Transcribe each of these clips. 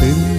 seni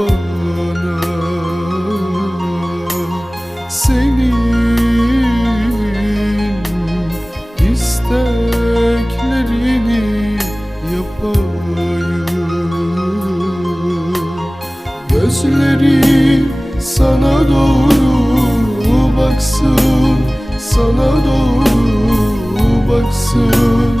Gözleri sana doğru baksın Sana doğru baksın.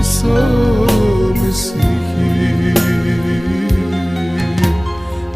İsa Mesih'im.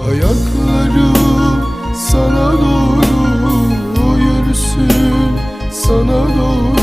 Ayaklarım sana doğru yürüsün Sana doğru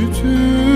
Bütün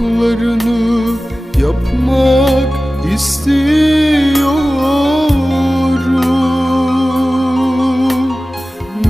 buyurduklarını yapmak istiyorum.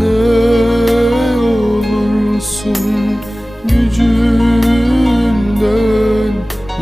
Ne olursun gücünden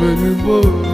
ver bana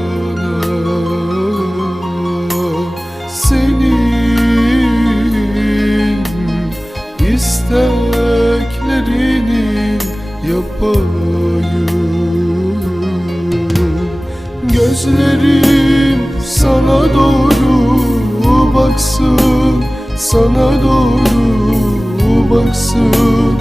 Gözlerim sana doğru baksın Sana doğru baksın.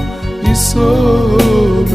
İsa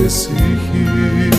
Mesih'im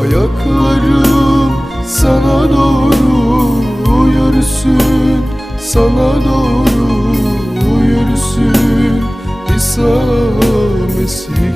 Ayaklarım sana doğru yürüsün Sana doğru yürüsün. İsa Mesih'im